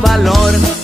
valor.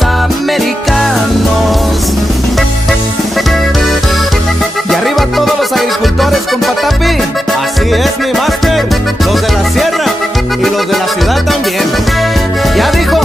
americanos. Y arriba todos los agricultores con patapi. Así es, mi máster. Los de la sierra y los de la ciudad también. Ya dijo,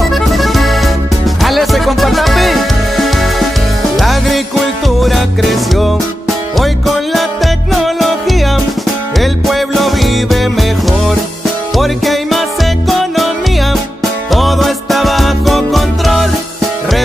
jálese con patapi. La agricultura creció, hoy con la tecnología, el pueblo vive mejor, porque hay más.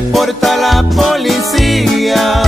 Reporta la policía.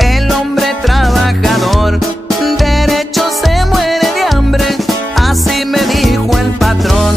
El hombre trabajador, derecho se muere de hambre, así me dijo el patrón.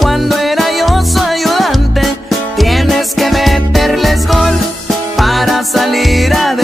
Cuando era yo su ayudante, tienes que meterles gol para salir adelante.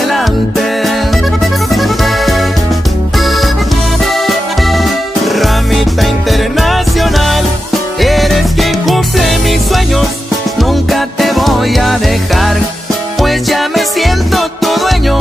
Siento tu dueño.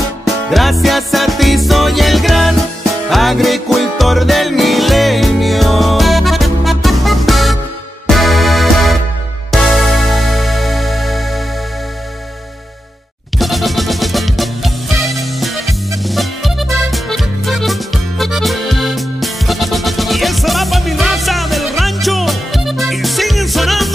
Gracias a ti soy el gran agricultor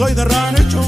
soy de rancho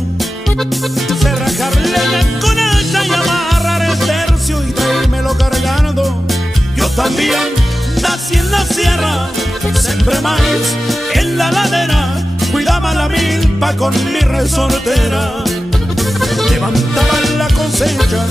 Sé rajar leña con hacha Y amarrar el tercio Y traérmelo cargando yo también nací en la sierra, sembré maíz en la ladera, cuidaba la milpa con mi resortera. Levantaba la cosecha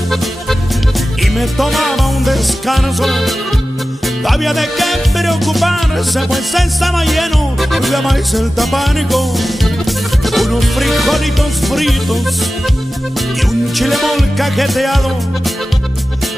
y me tomaba un descanso. No había de qué preocuparse, pues estaba lleno de maíz el tapánico. Unos frijolitos fritos y un chile molcajeteado.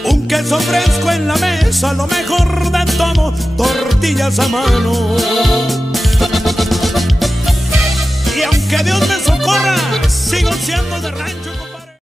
Un queso fresco en la mesa, lo mejor de todo, tortillas a mano. Y aunque Dios me socorra, sigo siendo de rancho.